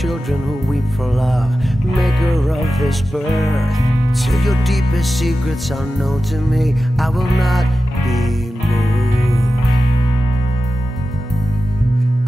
children who weep for love, maker of this birth. Till your deepest secrets are known to me, I will not be moved.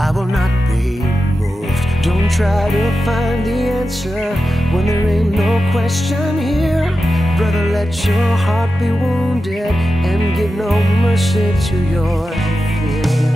I will not be moved. Don't try to find the answer when there ain't no question here. Brother, let your heart be wounded and give no mercy to your fear.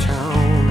Town.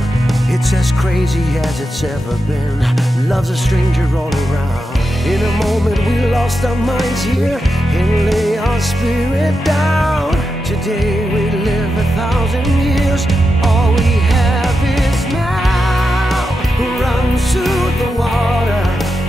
It's as crazy as it's ever been. Love's a stranger all around. In a moment, we lost our minds here and lay our spirit down. Today, we live a thousand years. All we have is now. Run to the water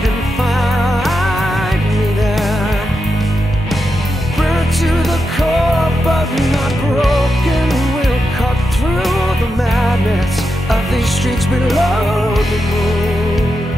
and find me there burnt to the core, but not broken. We'll cut through of these streets below the moon.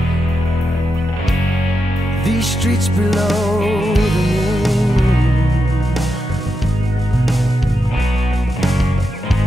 These streets below the moon.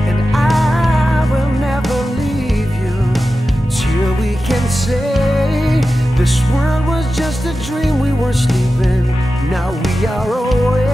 And I will never leave you till we can say this world was just a dream. We were sleeping, now we are awake.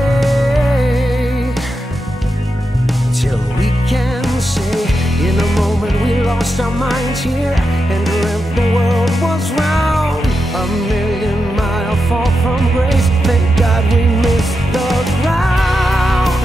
Lost our minds here and dreamt the world was round. A million mile fall from grace. Thank God we missed the ground.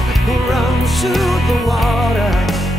Run to the water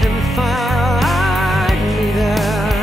and find me there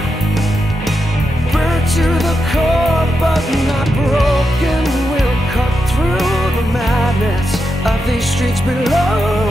burnt to the core, but not broken. We'll cut through the madness of these streets below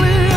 clear.